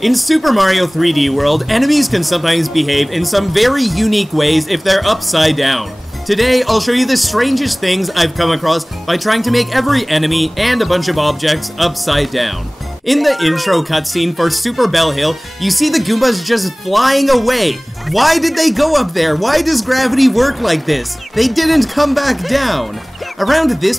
In Super Mario 3D World, enemies can sometimes behave in some very unique ways if they're upside down. Today, I'll show you the strangest things I've come across by trying to make every enemy and a bunch of objects upside down. In the intro cutscene for Super Bell Hill, you see the Goombas just flying away. Why did they go up there? Why does gravity work like this? They didn't come back down. Around this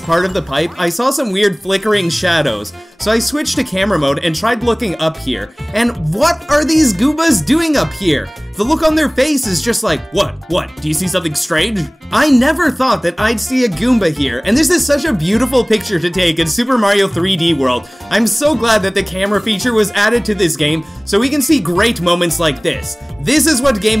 part of the pipe, I saw some weird flickering shadows, so I switched to camera mode and tried looking up here. And what are these Goombas doing up here? The look on their face is just like, what, what, do you see something strange? I never thought that I'd see a Goomba here, and this is such a beautiful picture to take in Super Mario 3D World. I'm so glad that the camera feature was added to this game, so we can see great moments like this. This is what game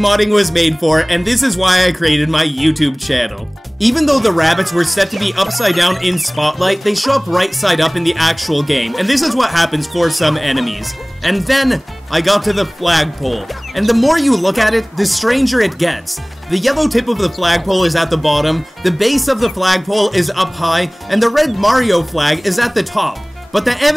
modding was made for, and this is why I created my YouTube channel. Even though the rabbits were set to be upside down in Spotlight, they show up right side up in the actual game, and this is what happens for some enemies. And then, I got to the flagpole. And the more you look at it, the stranger it gets. The yellow tip of the flagpole is at the bottom, the base of the flagpole is up high, and the red Mario flag is at the top. But the M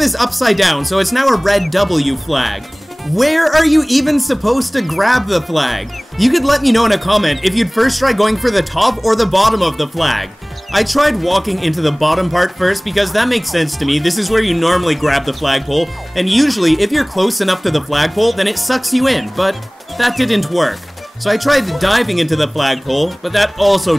is upside down, so it's now a red W flag. Where are you even supposed to grab the flag? You could let me know in a comment if you'd first try going for the top or the bottom of the flag. I tried walking into the bottom part first because that makes sense to me, this is where you normally grab the flagpole, and usually if you're close enough to the flagpole then it sucks you in, but that didn't work. So I tried diving into the flagpole, but that also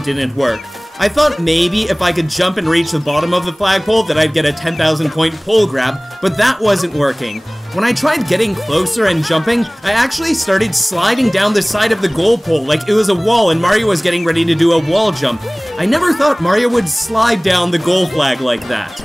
didn't work. I thought maybe if I could jump and reach the bottom of the flagpole that I'd get a 10,000 point pole grab, but that wasn't working. When I tried getting closer and jumping, I actually started sliding down the side of the goal pole like it was a wall and Mario was getting ready to do a wall jump. I never thought Mario would slide down the goal flag like that.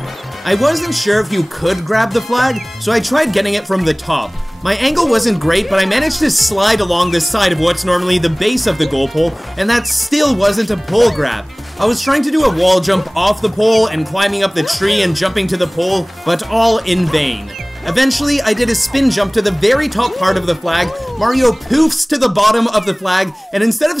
I wasn't sure if you could grab the flag, so I tried getting it from the top. My angle wasn't great, but I managed to slide along the side of what's normally the base of the goal pole, and that still wasn't a pole grab. I was trying to do a wall jump off the pole and climbing up the tree and jumping to the pole, but all in vain. Eventually, I did a spin jump to the very top part of the flag, Mario poofs to the bottom of the flag, and instead of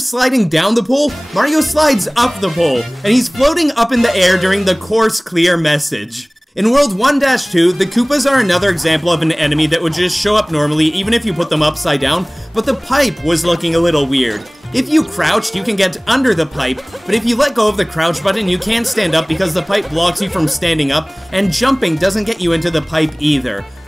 sliding down the pole, Mario slides up the pole, and he's floating up in the air during the course clear message. In World 1-2, the Koopas are another example of an enemy that would just show up normally even if you put them upside down, but the pipe was looking a little weird. If you crouched, you can get under the pipe, but if you let go of the crouch button, you can't stand up because the pipe blocks you from standing up, and jumping doesn't get you into the pipe either.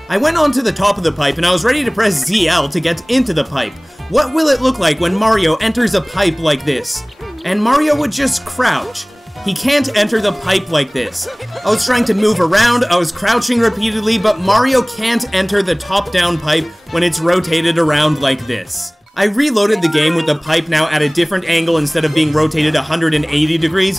I went onto the top of the pipe and I was ready to press ZL to get into the pipe. What will it look like when Mario enters a pipe like this? And Mario would just crouch. He can't enter the pipe like this. I was trying to move around, I was crouching repeatedly, but Mario can't enter the top-down pipe when it's rotated around like this. I reloaded the game with the pipe now at a different angle instead of being rotated 180 degrees,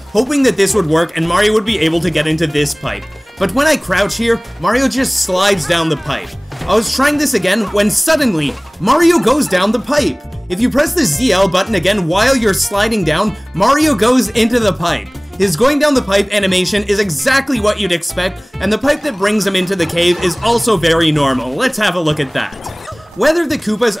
hoping that this would work and Mario would be able to get into this pipe. But when I crouch here, Mario just slides down the pipe. I was trying this again when suddenly, Mario goes down the pipe. If you press the ZL button again while you're sliding down, Mario goes into the pipe. His going down the pipe animation is exactly what you'd expect, and the pipe that brings him into the cave is also very normal. Let's have a look at that. Whether the Koopas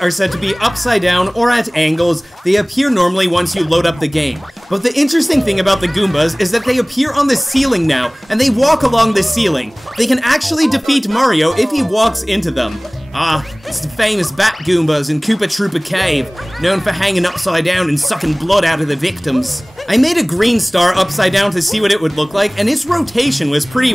are said to be upside down or at angles, they appear normally once you load up the game. But the interesting thing about the Goombas is that they appear on the ceiling now, and they walk along the ceiling. They can actually defeat Mario if he walks into them. Ah, it's the famous Bat Goombas in Koopa Troopa Cave, known for hanging upside down and sucking blood out of the victims. I made a green star upside down to see what it would look like, and its rotation was pretty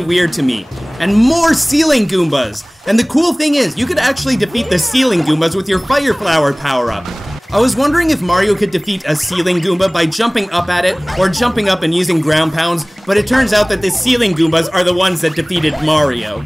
weird to me. And more ceiling Goombas! And the cool thing is, you could actually defeat the ceiling Goombas with your Fire Flower power-up. I was wondering if Mario could defeat a ceiling Goomba by jumping up at it, or jumping up and using ground pounds, but it turns out that the ceiling Goombas are the ones that defeated Mario.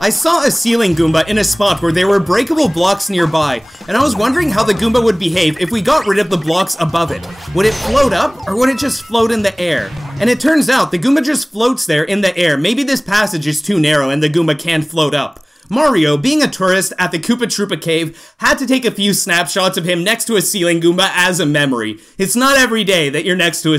I saw a ceiling Goomba in a spot where there were breakable blocks nearby, and I was wondering how the Goomba would behave if we got rid of the blocks above it. Would it float up, or would it just float in the air? And it turns out the Goomba just floats there in the air. Maybe this passage is too narrow and the Goomba can't float up. Mario, being a tourist at the Koopa Troopa cave, had to take a few snapshots of him next to a ceiling Goomba as a memory. It's not every day that you're next to a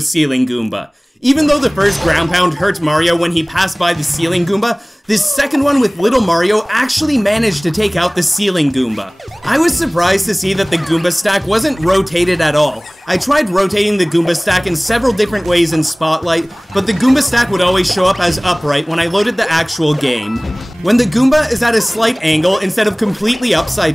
ceiling Goomba. Even though the first ground pound hurt Mario when he passed by the ceiling Goomba, This second one with Little Mario actually managed to take out the ceiling Goomba. I was surprised to see that the Goomba stack wasn't rotated at all. I tried rotating the Goomba stack in several different ways in Spotlight, but the Goomba stack would always show up as upright when I loaded the actual game. When the Goomba is at a slight angle instead of completely upside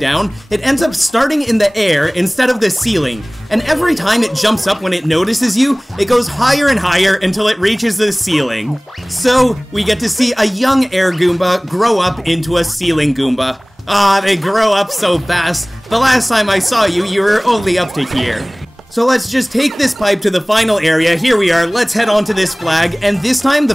down, it ends up starting in the air instead of the ceiling, and every time it jumps up when it notices you, it goes higher and higher until it reaches the ceiling. So, we get to see a young air Goomba grow up into a ceiling Goomba. Ah, they grow up so fast. The last time I saw you, you were only up to here. So let's just take this pipe to the final area. Here we are. Let's head on to this flag. And this time the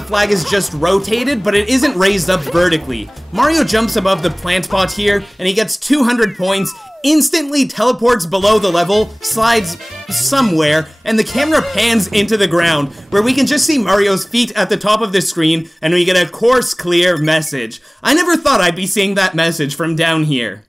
flag is just rotated, but it isn't raised up vertically. Mario jumps above the plant pot here, and he gets 200 points, instantly teleports below the level, slides somewhere, and the camera pans into the ground, where we can just see Mario's feet at the top of the screen, and we get a course clear message. I never thought I'd be seeing that message from down here.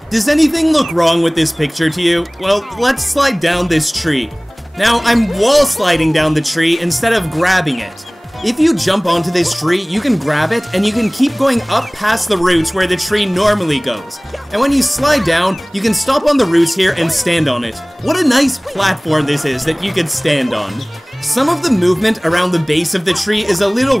Does anything look wrong with this picture to you? Well, let's slide down this tree. Now, I'm wall sliding down the tree instead of grabbing it. If you jump onto this tree, you can grab it, and you can keep going up past the roots where the tree normally goes. And when you slide down, you can stop on the roots here and stand on it. What a nice platform this is that you could stand on. Some of the movement around the base of the tree is a little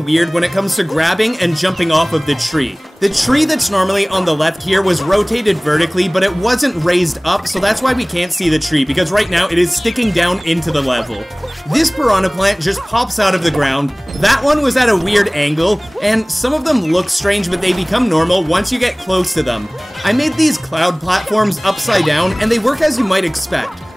weird when it comes to grabbing and jumping off of the tree. The tree that's normally on the left here was rotated vertically, but it wasn't raised up, so that's why we can't see the tree, because right now it is sticking down into the level. This piranha plant just pops out of the ground. That one was at a weird angle, and some of them look strange, but they become normal once you get close to them. I made these cloud platforms upside down, and they work as you might expect.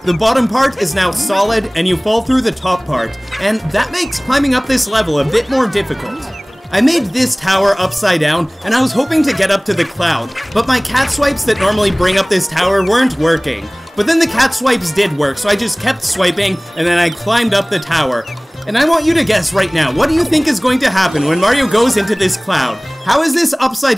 The bottom part is now solid, and you fall through the top part, and that makes climbing up this level a bit more difficult. I made this tower upside down, and I was hoping to get up to the cloud, but my cat swipes that normally bring up this tower weren't working. But then the cat swipes did work, so I just kept swiping, and then I climbed up the tower. And I want you to guess right now, what do you think is going to happen when Mario goes into this cloud? How is this upside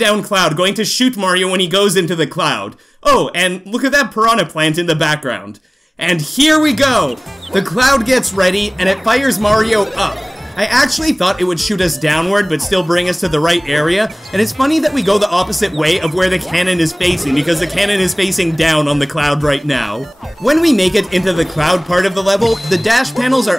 down cloud going to shoot Mario when he goes into the cloud? Oh, and look at that piranha plant in the background. And here we go! The cloud gets ready, and it fires Mario up. I actually thought it would shoot us downward, but still bring us to the right area, and it's funny that we go the opposite way of where the cannon is facing, because the cannon is facing down on the cloud right now. When we make it into the cloud part of the level, the dash panels are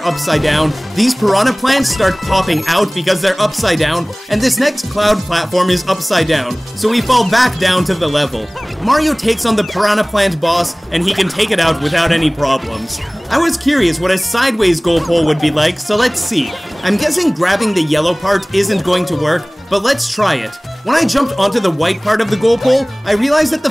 upside down, these piranha plants start popping out because they're upside down, and this next cloud platform is upside down, so we fall back down to the level. Mario takes on the piranha plant boss, and he can take it out without any problems. I was curious what a sideways goal pole would be like, so let's see. I'm guessing grabbing the yellow part isn't going to work, but let's try it. When I jumped onto the white part of the goal pole, I realized that the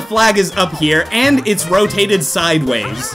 flag is up here, and it's rotated sideways.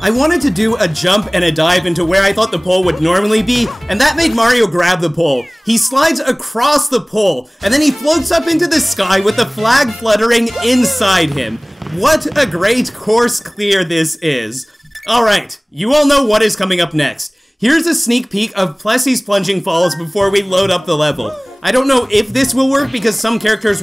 I wanted to do a jump and a dive into where I thought the pole would normally be, and that made Mario grab the pole. He slides across the pole, and then he floats up into the sky with the flag fluttering inside him. What a great course clear this is. Alright, you all know what is coming up next. Here's a sneak peek of Plessie's Plunging Falls before we load up the level. I don't know if this will work because some characters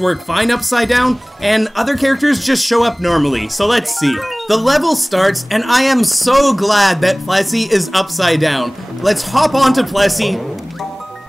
work fine upside down, and other characters just show up normally, so let's see. The level starts, and I am so glad that Plessie is upside down. Let's hop onto Plessie.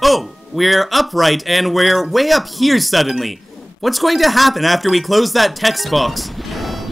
Oh, we're upright, and we're way up here suddenly. What's going to happen after we close that text box?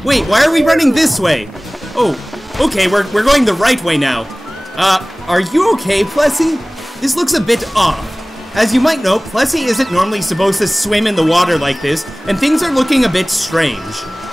Wait, why are we running this way? Oh, Okay, we're, we're going the right way now. Uh, are you okay, Plessie? This looks a bit off. As you might know, Plessy isn't normally supposed to swim in the water like this, and things are looking a bit strange.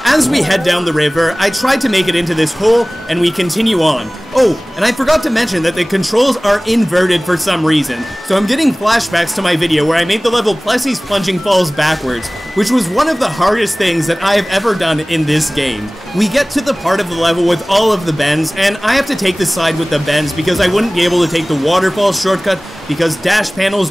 As we head down the river, I try to make it into this hole, and we continue on. Oh, and I forgot to mention that the controls are inverted for some reason, so I'm getting flashbacks to my video where I made the level Plessie's Plunging Falls backwards, which was one of the hardest things that I have ever done in this game. We get to the part of the level with all of the bends, and I have to take the side with the bends because I wouldn't be able to take the waterfall shortcut because dash panels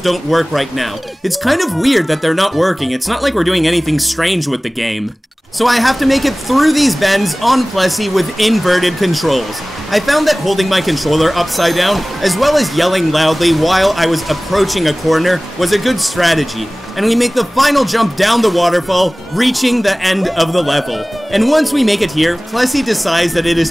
don't work right now. It's kind of weird that they're not working, it's not like we're doing anything strange with the game. So I have to make it through these bends on Plessie with inverted controls. I found that holding my controller upside down, as well as yelling loudly while I was approaching a corner, was a good strategy. And we make the final jump down the waterfall, reaching the end of the level. And once we make it here, Plessie decides that it is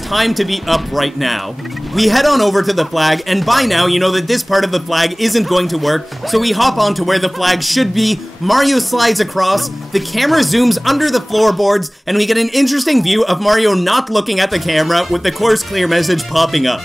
time to be up right now. We head on over to the flag, and by now you know that this part of the flag isn't going to work, so we hop on to where the flag should be, Mario slides across, the camera zooms under the floorboards, and we get an interesting view of Mario not looking at the camera with the course clear message popping up.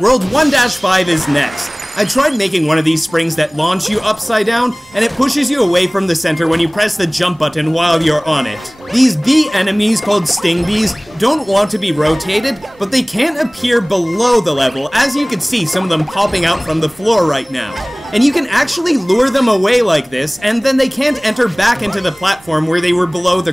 World 1-5 is next. I tried making one of these springs that launch you upside down, and it pushes you away from the center when you press the jump button while you're on it. These bee enemies called Stingbies don't want to be rotated, but they can't appear below the level, as you can see some of them popping out from the floor right now. And you can actually lure them away like this, and then they can't enter back into the platform where they were below the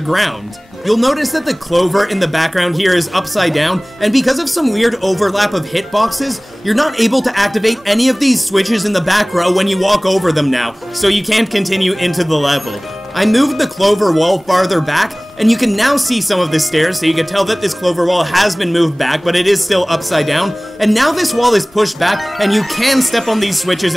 ground. You'll notice that the clover in the background here is upside down, and because of some weird overlap of hitboxes, you're not able to activate any of these switches in the back row when you walk over them now, so you can't continue into the level. I moved the clover wall farther back, and you can now see some of the stairs, so you can tell that this clover wall has been moved back, but it is still upside down. And now this wall is pushed back, and you can step on these switches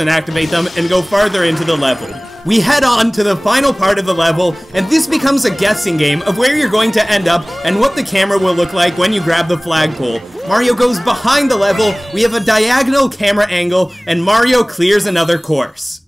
and activate them and go farther into the level. We head on to the final part of the level, and this becomes a guessing game of where you're going to end up and what the camera will look like when you grab the flagpole. Mario goes behind the level, we have a diagonal camera angle, and Mario clears another course.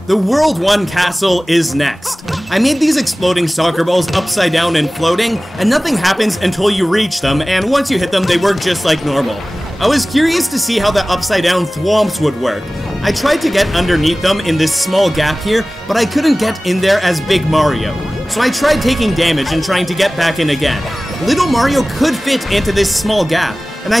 The World 1 castle is next. I made these exploding soccer balls upside down and floating, and nothing happens until you reach them, and once you hit them, they work just like normal. I was curious to see how the upside down thwomps would work. I tried to get underneath them in this small gap here, but I couldn't get in there as Big Mario. So I tried taking damage and trying to get back in again. Little Mario could fit into this small gap, and I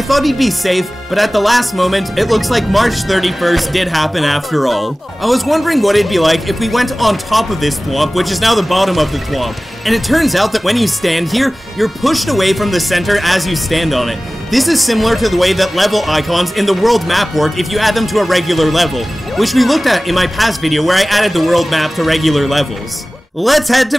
thought he'd be safe, but at the last moment, it looks like March 31st did happen after all. I was wondering what it'd be like if we went on top of this thwomp, which is now the bottom of the thwomp. And it turns out that when you stand here, you're pushed away from the center as you stand on it. This is similar to the way that level icons in the world map work if you add them to a regular level, which we looked at in my past video where I added the world map to regular levels. Let's head to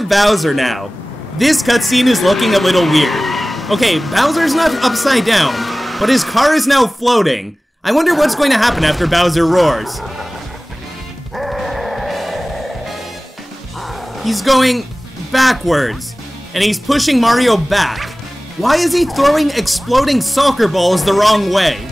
Bowser now. This cutscene is looking a little weird. Okay, Bowser's not upside down, but his car is now floating. I wonder what's going to happen after Bowser roars. He's going backwards, and he's pushing Mario back. Why is he throwing exploding soccer balls the wrong way?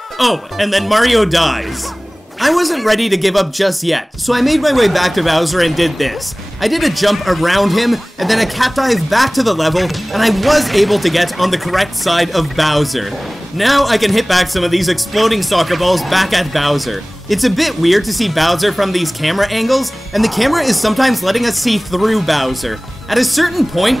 Oh, and then Mario dies. I wasn't ready to give up just yet, so I made my way back to Bowser and did this. I did a jump around him, and then a cat dive back to the level, and I was able to get on the correct side of Bowser. Now I can hit back some of these exploding soccer balls back at Bowser. It's a bit weird to see Bowser from these camera angles, and the camera is sometimes letting us see through Bowser. At a certain point,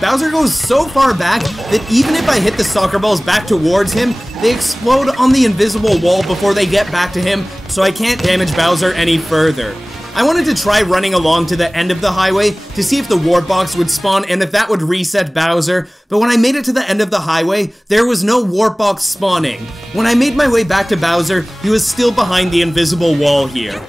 Bowser goes so far back that even if I hit the soccer balls back towards him, they explode on the invisible wall before they get back to him, so I can't damage Bowser any further. I wanted to try running along to the end of the highway to see if the warp box would spawn and if that would reset Bowser, but when I made it to the end of the highway, there was no warp box spawning. When I made my way back to Bowser, he was still behind the invisible wall here.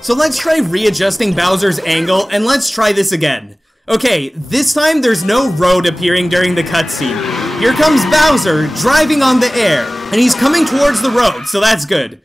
So let's try readjusting Bowser's angle and let's try this again. Okay, this time there's no road appearing during the cutscene. Here comes Bowser, driving on the air, and he's coming towards the road, so that's good.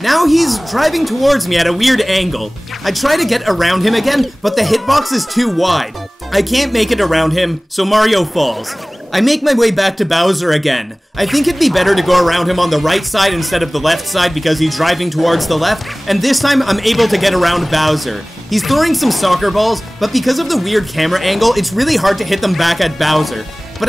Now he's driving towards me at a weird angle. I try to get around him again, but the hitbox is too wide. I can't make it around him, so Mario falls. I make my way back to Bowser again. I think it'd be better to go around him on the right side instead of the left side because he's driving towards the left, and this time I'm able to get around Bowser. He's throwing some soccer balls, but because of the weird camera angle, it's really hard to hit them back at Bowser. But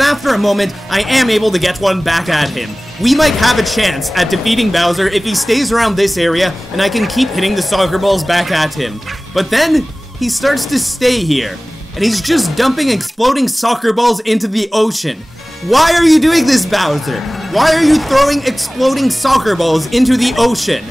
after a moment, I am able to get one back at him. We might have a chance at defeating Bowser if he stays around this area and I can keep hitting the soccer balls back at him. But then, he starts to stay here and he's just dumping exploding soccer balls into the ocean. Why are you doing this, Bowser? Why are you throwing exploding soccer balls into the ocean?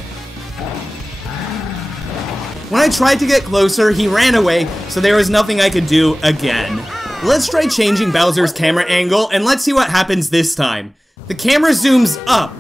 When I tried to get closer, he ran away, so there was nothing I could do again. Let's try changing Bowser's camera angle, and let's see what happens this time. The camera zooms up,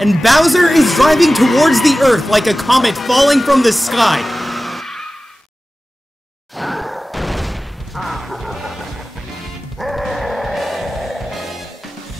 and Bowser is driving towards the Earth like a comet falling from the sky.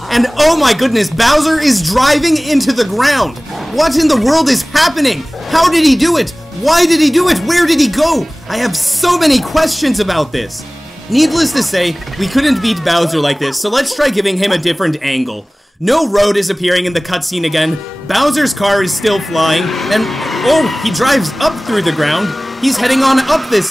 And oh my goodness, Bowser is driving into the ground! What in the world is happening? How did he do it? Why did he do it? Where did he go? I have so many questions about this. Needless to say, we couldn't beat Bowser like this, so let's try giving him a different angle. No road is appearing in the cutscene again, Bowser's car is still flying, and oh, he drives up through the ground. He's heading on up this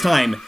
time.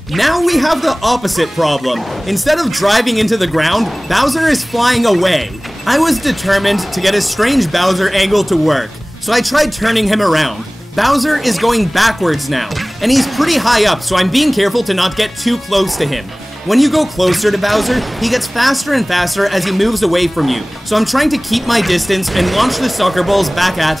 Now we have the opposite problem. Instead of driving into the ground, Bowser is flying away. I was determined to get a strange Bowser angle to work, so I tried turning him around. Bowser is going backwards now, and he's pretty high up, so I'm being careful to not get too close to him. When you go closer to Bowser, he gets faster and faster as he moves away from you, so I'm trying to keep my distance and launch the soccer balls back at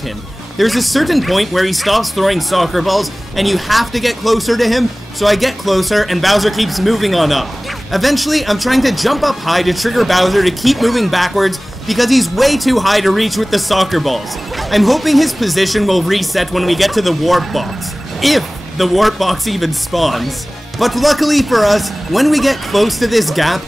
him. There's a certain point where he stops throwing soccer balls, and you have to get closer to him, so I get closer, and Bowser keeps moving on up. Eventually, I'm trying to jump up high to trigger Bowser to keep moving backwards, because he's way too high to reach with the soccer balls. I'm hoping his position will reset when we get to the warp box. If the warp box even spawns. But luckily for us, when we get close to this gap,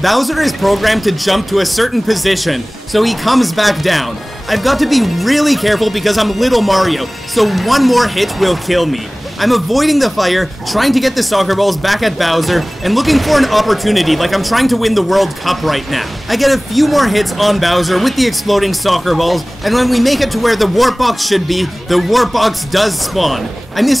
Bowser is programmed to jump to a certain position, so he comes back down. I've got to be really careful because I'm Little Mario, so one more hit will kill me. I'm avoiding the fire, trying to get the soccer balls back at Bowser, and looking for an opportunity like I'm trying to win the World Cup right now. I get a few more hits on Bowser with the exploding soccer balls, and when we make it to where the Warp Box should be, the Warp Box does spawn. I miss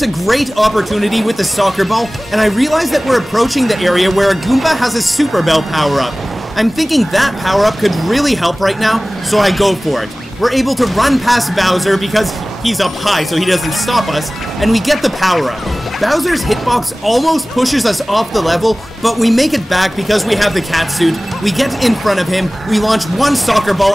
a great opportunity with the soccer ball, and I realize that we're approaching the area where a Goomba has a Super Bell power-up. I'm thinking that power-up could really help right now, so I go for it. We're able to run past Bowser because he's up high so he doesn't stop us, and we get the power-up. Bowser's hitbox almost pushes us off the level, but we make it back because we have the cat suit. We get in front of him, we launch one soccer ball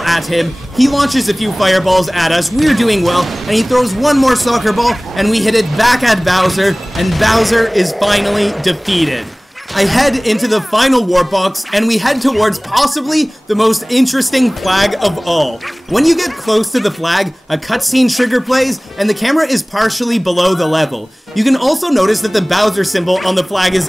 at him, he launches a few fireballs at us, we're doing well, and he throws one more soccer ball, and we hit it back at Bowser, and Bowser is finally defeated. I head into the final warp box, and we head towards possibly the most interesting flag of all. When you get close to the flag, a cutscene trigger plays, and the camera is partially below the level. You can also notice that the Bowser symbol on the flag is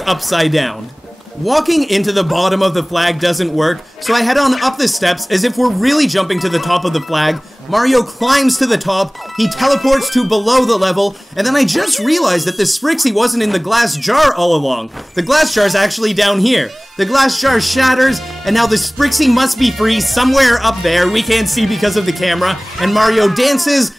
upside down. Walking into the bottom of the flag doesn't work, so I head on up the steps as if we're really jumping to the top of the flag. Mario climbs to the top, he teleports to below the level, and then I just realized that the Sprixie wasn't in the glass jar all along. The glass jar's actually down here. The glass jar shatters, and now the Sprixie must be free somewhere up there we can't see because of the camera, and Mario dances,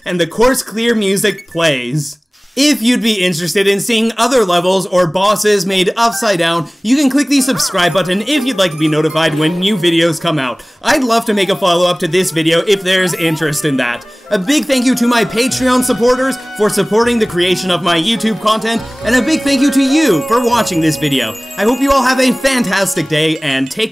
and the course clear music plays. If you'd be interested in seeing other levels or bosses made upside down, you can click the subscribe button if you'd like to be notified when new videos come out. I'd love to make a follow-up to this video if there's interest in that. A big thank you to my Patreon supporters for supporting the creation of my YouTube content, and a big thank you to you for watching this video. I hope you all have a fantastic day, and take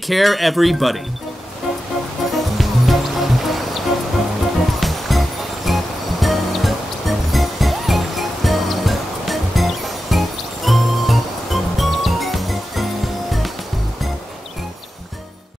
care everybody.